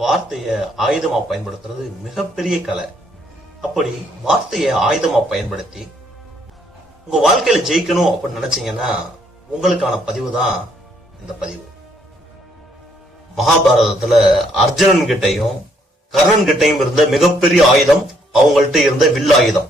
வார்த்தையை ஆயுதமா பயன்படுத்துறது மிகப்பெரிய கலை. அப்படி வார்த்தையை ஆயுதமா பயன்படுத்தி உங்க வாழ்க்கையில ஜெயிக்கணும் அப்படின்னு நினைச்சீங்கன்னா உங்களுக்கான பதிவு தான் இந்த பதிவு. மகாபாரதத்துல அர்ஜுனன் கிட்டையும் கர்ணன் கிட்டையும் இருந்த மிகப்பெரிய ஆயுதம் அவங்கள்ட்ட இருந்த வில்லாயுதம்.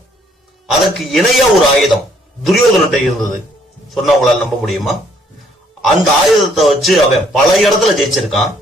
அதற்கு இணையா ஒரு ஆயுதம் துரியோதனன்ட்ட இருந்தது. சொன்னா நம்ப முடியுமா? அந்த ஆயுதத்தை வச்சு அவன் பல இடத்துல ஜெயிச்சிருக்கான்.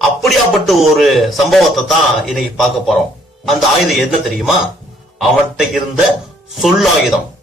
அப்படியாப்பட்ட ஒரு சம்பவத்தை தான் இன்னைக்கு பார்க்க போறோம். அந்த ஆயுதம் என்ன தெரியுமா? அவன்கிட்ட இருந்த சொல்லாயுதம்.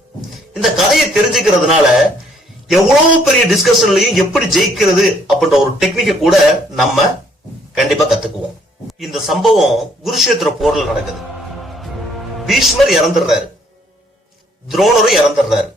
இந்த கதையை தெரிஞ்சுக்கிறதுனால எவ்வளவு பெரிய டிஸ்கஷன்லயும் எப்படி ஜெயிக்கிறது அப்படின்ற ஒரு டெக்னிக்கை கூட நம்ம கண்டிப்பா கத்துக்குவோம். இந்த சம்பவம் குருஷேத்திர போர்ல நடக்குது. பீஷ்மர் இறந்துடுறாரு. துரோணரும் இறந்துடுறாரு.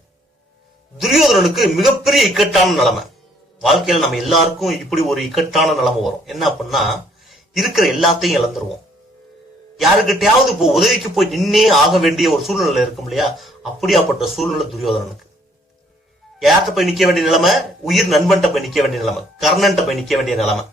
துரியோதனனுக்கு மிகப்பெரிய இக்கட்டான நிலைமை. வாழ்க்கையில நம்ம எல்லாருக்கும் இப்படி ஒரு இக்கட்டான நிலைமை வரும். என்ன அப்படின்னா இருக்கிற எல்லாத்தையும் இழந்துருவோம். யாருக்கிட்டையாவது இப்போ உதவிக்கு போய் நின்னே ஆக வேண்டிய ஒரு சூழ்நிலை இருக்கும் இல்லையா? அப்படியாப்பட்ட சூழ்நிலை துரியோதனனுக்கு. யார்கிட்ட போய் நிக்க வேண்டிய நிலைமை? உயிர் நண்பன்ட்ட போய் நிக்க வேண்டிய நிலைமை. கர்ணன்ட்ட போய் நிக்க வேண்டிய நிலைமை.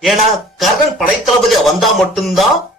ஏன்னா கர்ணன் படைத்தளபதியா வந்தா மட்டும்தான்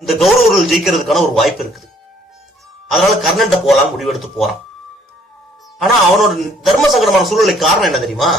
இந்த கௌரவர்கள் ஜெயிக்கிறதுக்கான ஒரு வாய்ப்பு இருக்குது. அதனால கர்ணன்ட்ட போலாம் முடிவெடுத்து போறான். ஆனா அவனோட தர்ம சங்கடமான சூழ்நிலை காரணம் என்ன தெரியுமா?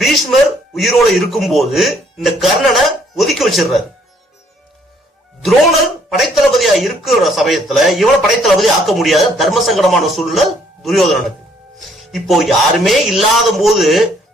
பீஷ்மர் உயிரோட இருக்கும்போது இந்த கர்ணனை ஒதுக்கி வச்சிடுறாரு. துரோணர் படைத்தளபதியா இருக்கிற சமயத்துல இவனை படைத்தளபதி ஆக்க முடியாத தர்ம சங்கடமான சூழ்நிலை துரியோதனனுக்கு. இப்போ யாருமே இல்லாத போது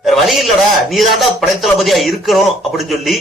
வேற வழி இல்லடா நீ தாண்டா படைத்தளபதியா இருக்கணும் அப்படின்னு சொல்லி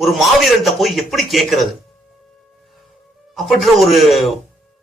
ஒரு மாவீரன்ட்ட போய் எப்படி கேட்கறது அப்படின்ற ஒரு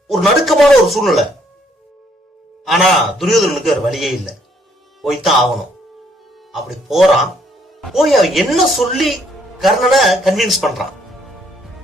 ஒரு நடுக்கமான ஒரு சூழ்நிலை. ஆனா துரியோதனனுக்கு வேற வழியே இல்லை. போய்த்தான் ஆகணும். அப்படி போறான். போய் அவன் என்ன சொல்லி கர்ணனை கன்வின்ஸ் பண்றான்.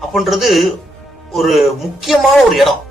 அப்படின்றது ஒரு முக்கியமான ஒரு இடம்.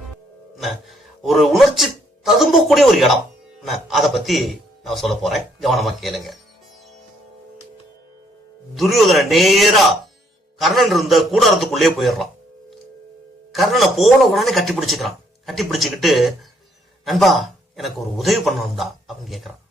என்ன, ஒரு உணர்ச்சி ததும்பக்கூடிய ஒரு இடம். என்ன, பத்தி நான் சொல்ல போறேன். கவனமா கேளுங்க. துரியோதனை நேரா கர்ணன் இருந்த கூடாரத்துக்குள்ளே போயிடுறான். கர்ணனை போன உடனே கட்டி பிடிச்சுக்கிறான் கட்டி பிடிச்சுக்கிட்டு நண்பா எனக்கு ஒரு உதவி பண்ணணும்டா அப்படின்னு கேட்கிறான்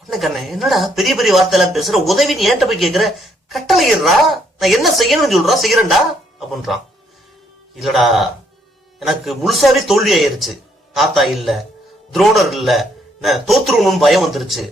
உடனே கண்ணே என்னடா பெரிய பெரிய வார்த்தையெல்லாம் பேசுற? உதவி நீ ஏன்ட்ட போய் கேட்கிற கட்டளையிடுறா. நான் என்ன செய்யணும்னு சொல்றா? செய்யறேன்டா அப்படின்றான். இல்லடா எனக்கு முழுசாவே தோல்வி ஆயிருச்சு. தாத்தா இல்ல துரோணர் இல்ல என்ன, தோத்துருவணும்னு பயம் வந்துருச்சு.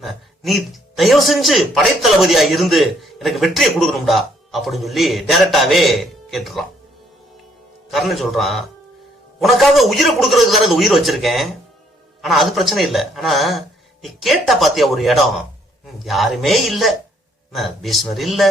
என்ன, நீ தயவு செஞ்சு படைத்தளபதியா இருந்து எனக்கு வெற்றியை கொடுக்கணும்டா அப்படின்னு சொல்லி டைரக்டாவே கேட்டுறான். கர்ணன் சொல்றான் உனக்காக உயிரை கொடுக்கறதுக்கு தானே இந்த உயிர் வச்சிருக்கேன்? ஆனா அது பிரச்சனை இல்லை. ஆனா நீ கேட்ட பாத்தியா ஒரு இடம்? ம், யாருமே இல்லை. என்ன, பீஷ்மர் இல்ல?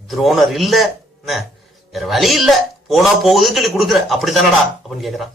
துரோணர் இல்ல? என்ன, வேற வழி இல்ல. போனா போகுதுன்னு சொல்லி கொடுக்குற. அப்படித்தானடா? அப்படின்னு கேக்குறான்.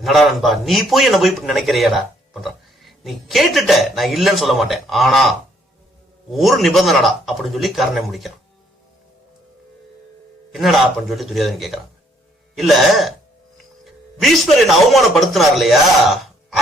என்னடா நண்பா நீ போய் என்ன போய் நினைக்கிறியடா? பண்றான் நீ கேட்டுட்ட நான் இல்லைன்னு சொல்ல மாட்டேன். ஆனா ஒரு நிபந்தனைடா? அப்படின்னு சொல்லி கருணை முடிக்கிறான். என்னடா அப்படின்னு சொல்லி துரியோதன் கேக்குறான். இல்ல பீஷ்மர் அவமானப்படுத்தினார் இல்லையா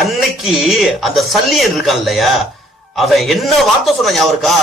அன்னைக்கு அந்த சல்லியன் இருக்கான் இல்லையா அவன் என்ன வார்த்தை சொன்ன ஞாபகம் இருக்கா?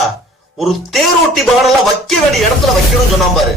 ஒரு தேரோட்டி பவனெல்லாம் வைக்க வேண்டிய இடத்துல வைக்கணும்னு சொன்னான் பாரு.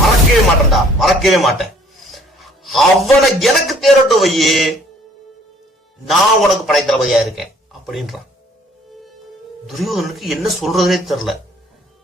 மறக்கவே மாட்டேன்டா மறக்கவே மாட்டேன். அவனை எனக்கு தேரோட்டம் வையே நான் உனக்கு படை தளபதியா இருக்கேன் அப்படின்றான். துரியோதனுக்கு என்ன சொல்றதுனே தெரியல.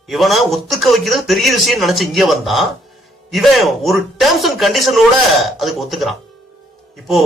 இவனை ஒத்துக்க வைக்கிறது பெரிய விஷயம் நினைச்சு இங்கே வந்தான். இவன் ஒரு டேர்ம்ஸ் அண்ட் கண்டிஷனோட அதுக்கு ஒத்துக்கிறான். இப்போ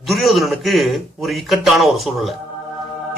துரியோதனனுக்கு ஒரு இக்கட்டான ஒரு சூழ்நிலை.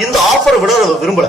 இந்த ஆஃபரை விட விரும்பல.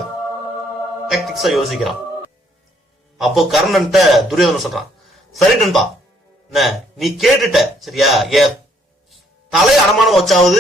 டாக்டிக்ஸா யோசிக்கிறான். அப்போ கர்ணன்ட்ட துரியோதனன் சொல்றான் சரி நண்பா என்ன, நீ கேட்டுட்ட சரியா? ஏ தலை அடமானம் வச்சாவது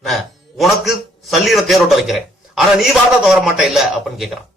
என்ன, உனக்கு சல்லீர தேரோட்ட வைக்கிறேன். ஆனா நீ வார்த்தை தவற மாட்டே இல்ல அப்படின்னு கேக்குறான்.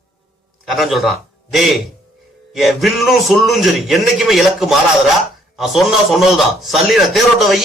கர்ணன் சொல்றான் டேய் என் வில்லும் சொல்லும் சரி என்னைக்குமே இலக்கு மாறாதரா நான் சொன்னா சொன்னதுதான். சல்லீர தேரோட்ட வை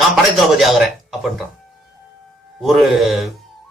நான் படை தளபதி ஆகிறேன் அப்படின்றான். ஒரு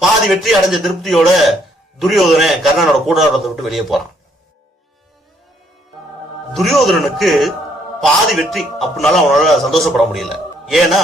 பாதி வெற்றி அடைஞ்ச திருப்தியோட துரியோதனை கர்ணனோட கூடாரத்தை விட்டு வெளியே போறான். துரியோதனனுக்கு பாதி வெற்றி அப்படின்னாலும் அவனால சந்தோஷப்பட முடியல. ஏன்னா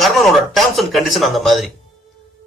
கர்ணனோட டேர்ம்ஸ் அண்ட் கண்டிஷன் அந்த மாதிரி.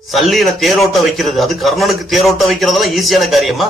சல்லியனை தேரோட்ட வைக்கிறது அது கர்ணனுக்கு தேரோட்ட வைக்கிறதெல்லாம் ஈஸியான காரியமா?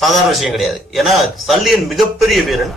சாதாரண விஷயம் கிடையாது. ஏன்னா சல்லியன் மிகப்பெரிய வீரன்.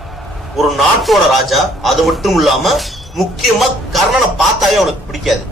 ஒரு நாட்டோட ராஜா. அது மட்டும் இல்லாம முக்கியமா கர்ணனை பார்த்தாவே அவனுக்கு பிடிக்காது.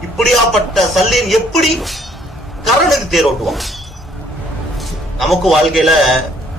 இப்படியாப்பட்ட சல்லியன் எப்படி கர்ணனுக்கு தேரோட்டுவான் நமக்கு வாழ்க்கையில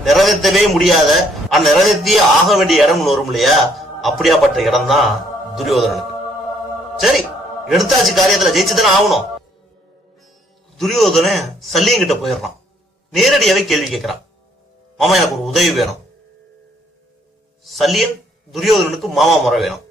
நிறைவேற்றவே முடியாத அந்த நிறைவேற்றியே ஆக வேண்டிய இடம்னு வரும் இல்லையா? அப்படியாப்பட்ட இடம் தான் துரியோதனனுக்கு. சரி எடுத்தாச்சு காரியத்துல. ஜெயிச்சுதானே ஆகணும். துரியோதன சல்லியன் கிட்ட போயிடுறான். நேரடியாவே கேள்வி கேட்கிறான். மாமா எனக்கு ஒரு உதவி வேணும். சல்லியன் துரியோதனனுக்கு மாமா முறை வேணும்.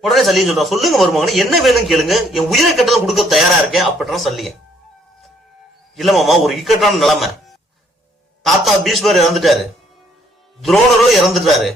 உடனே சல்லியன் சொல்றான் சொல்லுங்க மருமகனே என்ன வேணும் கேளுங்க. என் உயிரை கட்டணம் கொடுக்க தயாரா இருக்கேன் அப்படின்றான் சல்லியன். இல்ல மாமா ஒரு இக்கட்டான நிலைமை. தாத்தா பீஷ்மர் இறந்துட்டாரு. துரோணரும் இறந்துட்டாரு.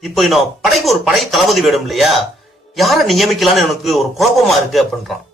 இப்போ நான் படைக்கு ஒரு படை தளபதி வேணும் இல்லையா? யாரை நியமிக்கலாம்னு எனக்கு ஒரு குழப்பமா இருக்கு அப்படின்றான்.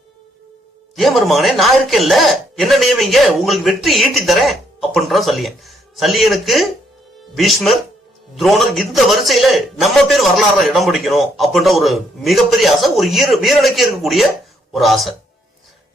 ஏன் மருமகனே நான் இருக்கேன்ல. என்ன நியமிங்க? உங்களுக்கு வெற்றி ஈட்டி தரேன் அப்படின்றான் சல்லியன். சல்லியனுக்கு பீஷ்மர் துரோணர் இந்த வரிசையில நம்ம பேர் வரலாறுல இடம் பிடிக்கணும் அப்படின்ற ஒரு மிகப்பெரிய ஆசை ஒரு ஈர வீரனுக்கு இருக்கக்கூடிய ஒரு ஆசை.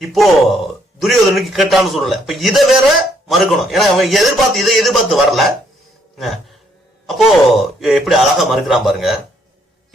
இப்போ துரியோதனுக்கு கேட்டான்னு சொல்லல. இப்ப இதை வேற மறுக்கணும். ஏன்னா அவன் எதிர்பார்த்து இதை எதிர்பார்த்து வரல. அப்போ எப்படி அழகா மறுக்கிறான் பாருங்க.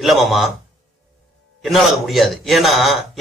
இல்ல மாமா என்னால அது முடியாது. ஏன்னா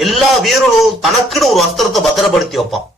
எல்லா வீரனும் தனக்குன்னு ஒரு அஸ்திரத்தை பத்திரப்படுத்தி வைப்பான்.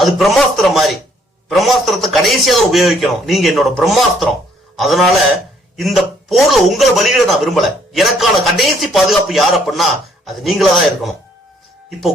அது பிரம்மாஸ்திரம் மாதிரி. பிரம்மாஸ்திரத்தை கடைசியா தான் உபயோகிக்கணும். நீங்க என்னோட பிரம்மாஸ்திரம். அதனால இந்த போர்ல உங்களை பலியிட நான் விரும்பல. எனக்கான கடைசி பாதுகாப்பு யார் அப்படின்னா அது நீங்களா தான் இருக்கணும். இப்போ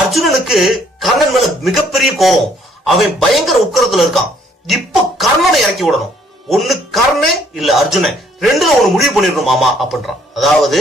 அர்ஜுனனுக்கு கர்ணன் மேல மிகப்பெரிய கோபம். அவன் பயங்கர உக்கரத்துல இருக்கான். இப்ப கர்ணனை இறக்கி விடணும். ஒண்ணு கர்ணே இல்ல அர்ஜுனன். ரெண்டுல ஒண்ணு முடிவு பண்ணிடணும் மாமா அப்படின்றான். அதாவது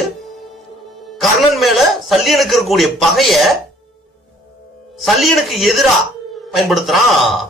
கர்ணன் மேல சல்லியனுக்கு இருக்கக்கூடிய பகைய சல்லியனுக்கு எதிரா பயன்படுத்துறான்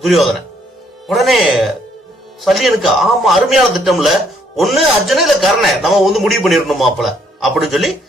துரியோதனன். உடனே சல்லியனுக்கு ஆமா அருமையான திட்டம்ல. ஒண்ணு அர்ஜுன இல்ல கர்ணன். நம்ம வந்து முடிவு பண்ணிடணும் மாப்பிள. அப்படின்னு சொல்லி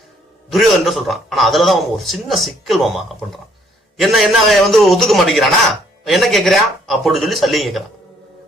துரியோதன சொல்றான். ஆனா அதுலதான் அவன் ஒரு சின்ன சிக்கல் மாமா அப்படின்றான். என்ன என்ன அவன் வந்து ஒத்துக்க மாட்டேங்கிறானா? என்ன கேக்குறான்? அப்படின்னு சொல்லி சல்லியும் கேக்குறான்.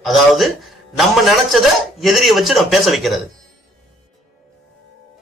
அதாவது நம்ம நினைச்சத எதிரியை வச்சு நம்ம பேச வைக்கிறது.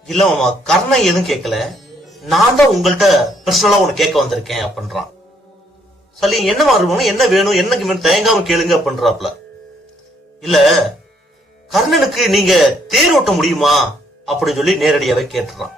இல்ல மாமா கர்ணன் எதுவும் கேட்கல நான் தான் உங்கள்கிட்ட பர்சனலா ஒண்ணு கேட்க வந்திருக்கேன் அப்படின்றான். சல்லி என்ன மாறுவோம் என்ன வேணும்? என்ன தயங்காம கேளுங்க அப்படின்றாப்ல. இல்ல கர்ணனுக்கு நீங்க தேர் ஓட்ட முடியுமா? அப்படின்னு சொல்லி நேரடியாவே கேட்டுறான்.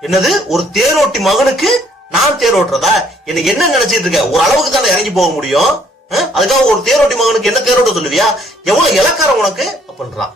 என்னது? ஒரு தேரோட்டி மகனுக்கு நான் தேர் ஓட்டுறதா? எனக்கு என்ன நினைச்சிட்டு இருக்க? ஒரு அளவுக்கு தானே இறங்கி போக முடியும். அதுக்காக ஒரு தேரோட்டி மகனுக்கு என்ன தேரோட்ட சொல்லுவியா? எவ்வளவு இலக்காரம் உனக்கு? அப்படின்றான்.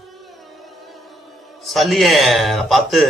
சல்லிய பார்த்து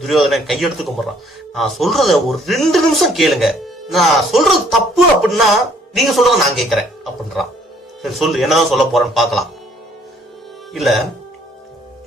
துரியோதனை கையெடுத்து கும்பிடுறான். நான் சொல்றத ஒரு ரெண்டு நிமிஷம் கேளுங்க. நான் சொல்றது தப்பு அப்படின்னா நீங்க சொல்றத நான் கேட்கிறேன் அப்படின்றான். சரி சொல்லு. என்னதான் சொல்ல போறேன்னு பார்க்கலாம். இல்ல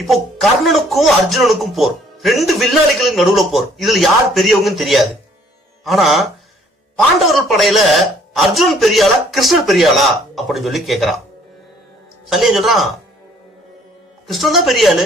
இப்போ கர்ணனுக்கும் அர்ஜுனனுக்கும் போர். ரெண்டு வில்லாளிகளுக்கு நடுவுல போர். இதுல யார் பெரியவங்கன்னு தெரியாது. ஆனா பாண்டவர்கள் படையில அர்ஜுனன் பெரியாளா கிருஷ்ணன் பெரியாளா அப்படின்னு சொல்லி கேக்குறான். சல்லியன் சொல்றான் கிருஷ்ணன் தான் பெரியாளு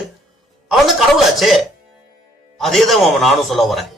அவன் தான் கடவுளாச்சே. அதேதான் அவன் நானும் சொல்ல வரேன்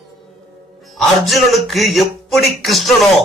அர்ஜுனனுக்கு எப்படி கிருஷ்ணனோ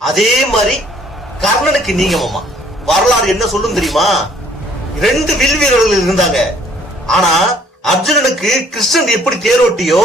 அதே மாதிரி கர்ணனுக்கு நீங்க மாமா. வரலாறு என்ன சொல்லும் தெரியுமா? ரெண்டு வில் வீரர்கள் இருந்தாங்க. ஆனா அர்ஜுனனுக்கு கிருஷ்ணன் எப்படி தேரோட்டியோ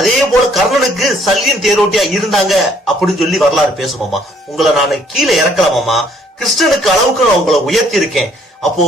அதே போல கர்ணனுக்கு சல்லியன் தேரோட்டியா இருந்தாங்க அப்படின்னு சொல்லி வரலாறு பேசுமாமா உங்களை நான் கீழே இறக்கலாமாமா கிருஷ்ணனுக்கு அளவுக்கு நான் உங்களை உயர்த்தி இருக்கேன் அப்போ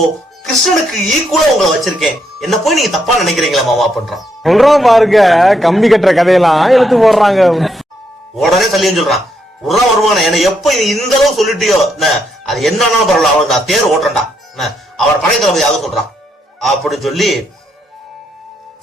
கிருஷ்ணனுக்கு ஈக்குவலா உங்களை வச்சிருக்கேன். என்ன போய் நீங்க தப்பா நினைக்கிறீங்களா மாமா அப்படின்றான். சொல்றோம் பாருங்க கம்பி கட்டுற கதையெல்லாம் எடுத்து போடுறாங்க. உடனே சல்லியன் சொல்றான் உடனே வருவானே என்ன எப்ப இந்த அளவு சொல்லிட்டியோ அது என்னன்னாலும் பரவாயில்ல அவனுக்கு நான் தேர் ஓட்டுறேன்டா அவர் படை தளபதி ஆக சொல்றான். அப்படின்னு சொல்லி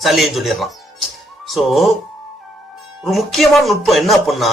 சல்லியன் சொல்லிடுறான். சோ ஒரு முக்கியமான நுட்பம் என்ன அப்படின்னா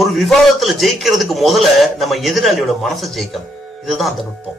ஒரு விவாதத்துல ஜெயிக்கிறதுக்கு முதல்ல நம்ம எதிராளியோட மனசை ஜெயிக்கணும். இதுதான் அந்த நுட்பம்.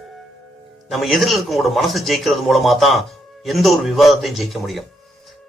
நம்ம எதிரில் இருக்கவங்களோட மனசை ஜெயிக்கிறது மூலமா தான் எந்த ஒரு விவாதத்தையும் ஜெயிக்க முடியும்.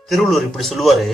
திருவள்ளுவர் இப்படி சொல்லுவாரு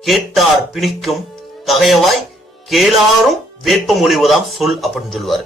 கேட்டார் பிணிக்கும் தகையவாய் கேளாரும் வேப்பம் ஒளிவதாம் சொல் அப்படின்னு சொல்லுவாரு.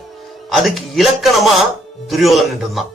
அதுக்கு இலக்கணமா துரியோதன் இருந்தான்.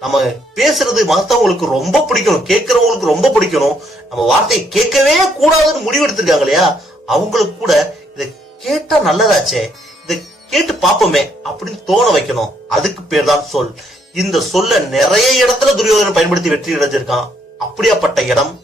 நம்ம பேசுறது மத்தவங்களுக்கு ரொம்ப பிடிக்கணும் கேட்கறவங்களுக்கு ரொம்ப பிடிக்கணும். நம்ம வார்த்தையை கேட்கவே கூடாதுன்னு முடிவெடுத்திருக்காங்க இல்லையா? அவங்களுக்கு கூட இதை கேட்டா நல்லதாச்சே இதை கேட்டு பாப்போமே அப்படின்னு தோண வைக்கணும். அதுக்கு பேர் தான் சொல். இந்த சொல்ல நிறைய இடத்துல துரியோதனை பயன்படுத்தி வெற்றி அடைஞ்சிருக்கான். அப்படியாப்பட்ட இடம்?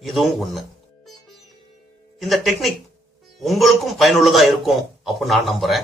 இதுவும் ஒண்ணு. இந்த டெக்னிக் உங்களுக்கும் பயனுள்ளதா இருக்கும் அப்படின்னு நான் நம்புறேன்.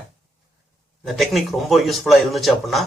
இந்த டெக்னிக் ரொம்ப யூஸ்ஃபுல்லா இருந்துச்சு அப்படின்னா